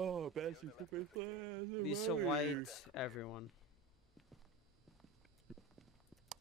Oh, Bessie, super fast. Lisa White, everyone.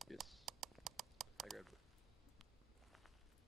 Yes. I grabbed it.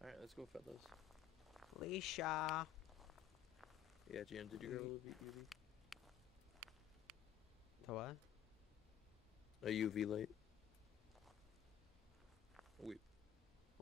Alright, let's go, fellas. Alicia. Yeah, GM, did you grab a UV? The what? A UV light? Wait.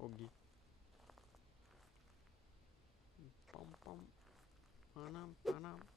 Oogie. Bum, bum. Ba-dum, ba-dum.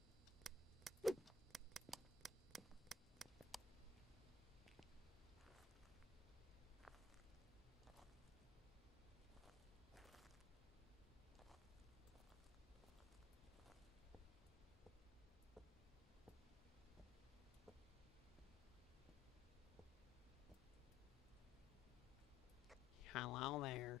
Hello there.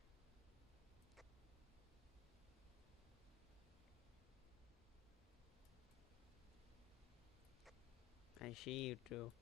I see you too.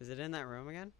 Is it in that room again?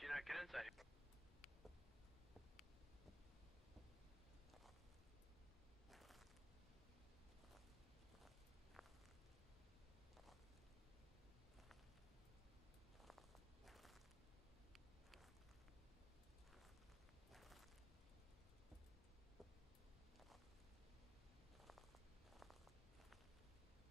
Gina, get inside.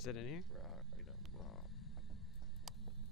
Is it in here?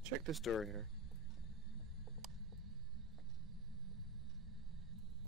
Check this door here.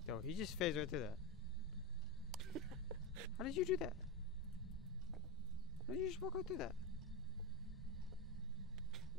Yo, he just phased right through that. How did you do that? How did you just walk right through that?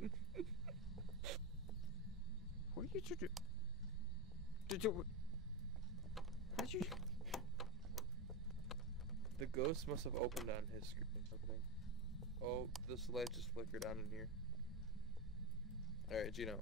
what did you do? Did you? How did you? The ghost must have opened on his screen. Oh, this light just flickered on in here. Alright, Gino.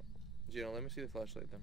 Gino, let me see the flashlight then.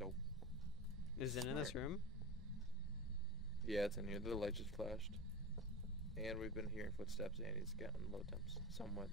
Nope. Is it in this room? Yeah, it's in here. The light just flashed. And we've been hearing footsteps and he's gotten low temps. Somewhat.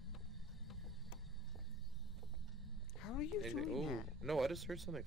How are you doing ooh, that? No, I just heard something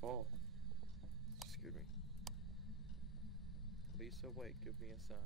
fall. Excuse me. Lisa, wait, give me a sign.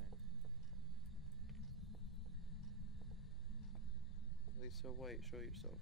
Lisa, White, show yourself.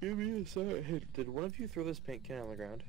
Give me a sign. Hey, did one of you throw this paint can on the ground?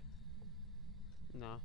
No.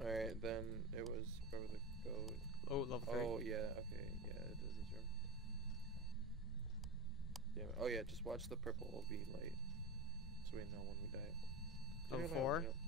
Alright, then it was probably the code. Oh, level three. Oh yeah, okay, yeah, it is this room. Yeah. Oh yeah, just watch the purple OB light, so we know when we die. Turn Level your light on, four?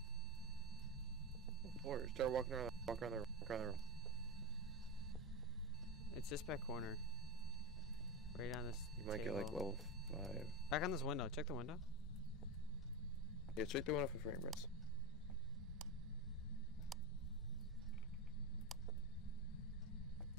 Four. Start walking around. Walk around the. Walk around the room. It's this back corner. Right on this. You might get like table. level five. Back on this window. Check the window. Yeah, check the window off of frame rates.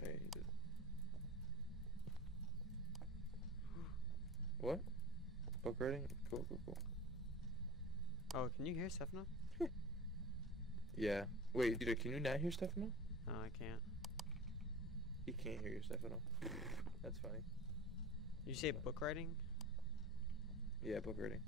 Hey. What? Book reading? Cool, cool, cool. Oh, can you hear Stefano? Yeah. Wait, dude, can you not hear Stefano? No, I can't. He can't hear you, Stefano. That's funny. Did you say book writing? Yeah, book writing.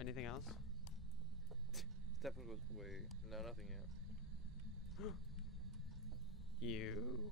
Anything else? Stefano goes, wait, no, nothing yet. You.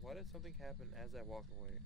Why did something happen as I walked away?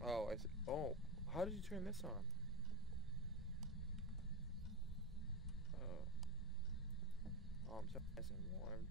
Oh, I see. Oh, how did you turn this on? Oh. Oh, I'm so nice and warm.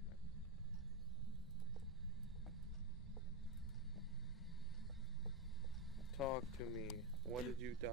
Talk to me. When did you die?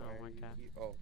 Oh Why my god. he- oh.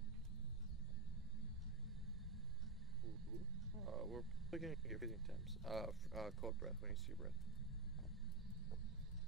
Uh, we're looking at your freezing temps. Uh, uh, cold breath when you see breath.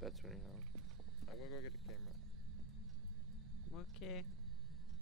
That's when you know. I'm gonna go get a camera. Okay.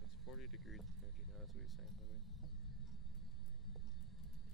It's 40 degrees here, you know, that's what he's saying, by the way.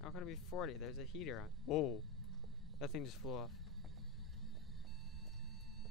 How could it be 40? There's a heater on. Whoa. That thing just flew off.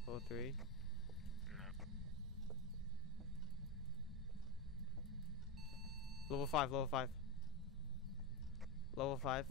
Level 3. Level 5, level 5. Level 5.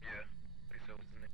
Yeah. Lisa was the name.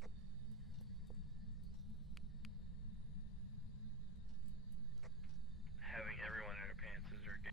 Having everyone in their pants is their game.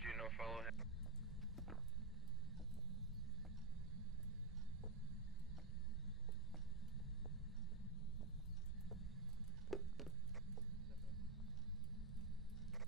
Do you know follow him?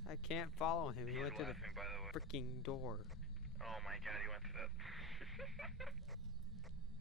I can't follow him. He He's went through the the freaking door. Oh my god, he went through that.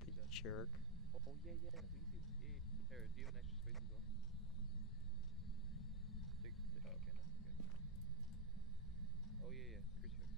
The jerk. Oh, oh, yeah, yeah, easy. Yeah, yeah. Here, do you have an extra space as well? Take, oh, okay, no, good. Oh, yeah, yeah, crucifix.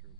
True.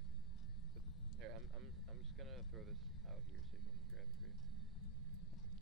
But here, I'm, I'm, I'm just gonna throw this out here so you can grab it for you.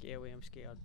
Get away, I'm scared.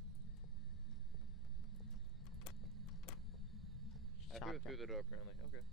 I Stop threw it that. through the door apparently. Okay.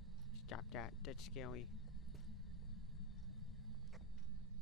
Stop that. That's scary.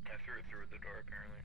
I threw it through the door apparently.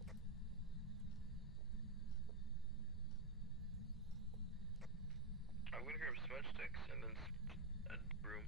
I'm gonna grab smudge sticks and then s- a broom.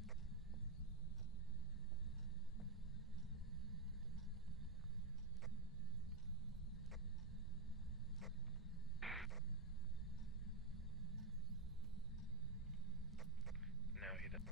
No, he doesn't.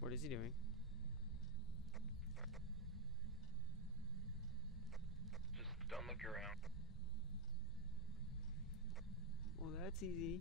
What is he doing? Just don't look around. Well, that's easy.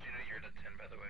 Do you know you're at a 10 by the way?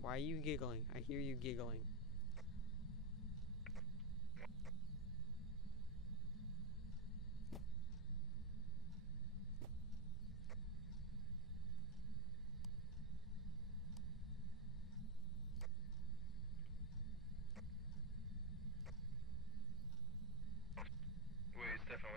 Why are you giggling? I hear you giggling.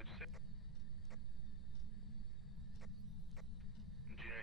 Do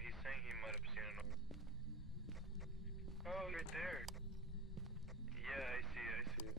he's saying he might have seen an Oh, right there. Yeah, I see it, I see it.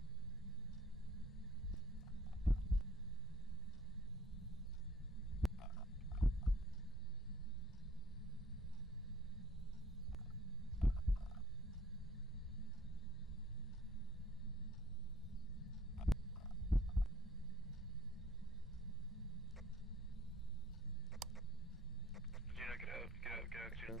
Gino, get out, get out, get out, Gino.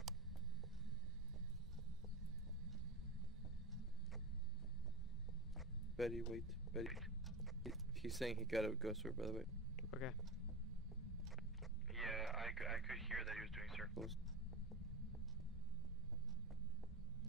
Betty, wait. Betty. He's saying he got a ghost orb, by the way. Okay. Yeah, I, I could hear that he was doing circles.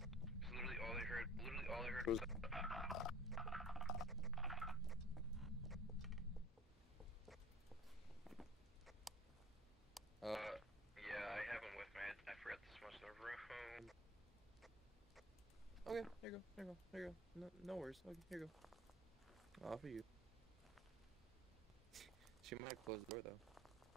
It's literally all I heard. Literally all I heard was. Uh, Yeah, I have him with me. I, I forgot to smudge the room. Okay, here you go, here you go, here you go. No, no worries. Okay, here you go. I'll offer you. she might close the door though,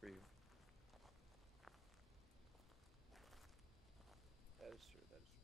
for you. That is true. That is true.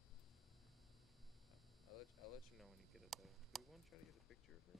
I'll let I'll let you know when you get it though. Do we want to try to get a picture of her?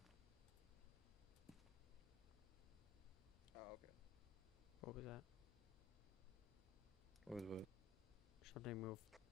Oh, okay. What was that? What was what? Something moved.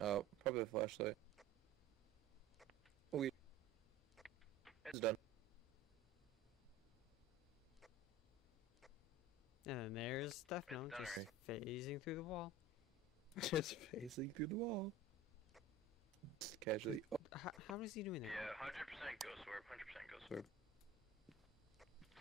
Oh, probably a flashlight. We. It's done. And then there's Stefano just already. phasing through the wall. Just phasing through the wall. Just casually. Oh, How, how is he doing that? Yeah, hundred percent ghost orb. Hundred percent ghost orb. Orb.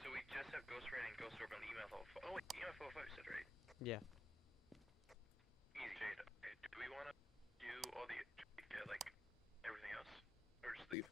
So we just have ghost writing and ghost orb on the EMF level. Oh wait, EMF level five said right? Yeah. Easy, Jade. Okay, do we want to do all the yeah, like everything else, or just leave?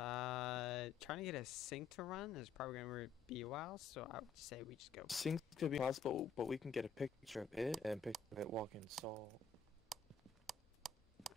Uh, trying to get a sync to run is probably gonna be a while, so I would say we just go. Sync could be possible, but we can get a picture of it and picture of it walking Saul.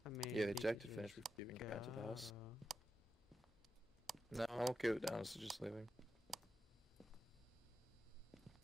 I mean, Yeah, the we objective could finished just with giving back to the house. No, I'm okay with down, so just leaving.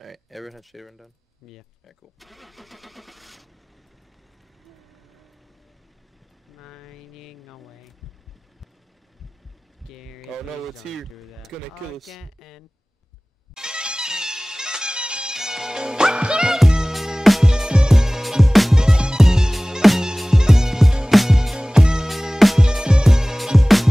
Alright, everyone had Sharon done? Yeah. Alright, cool. Mining away. Gary, Oh, no, it's here. It's gonna kill us. again.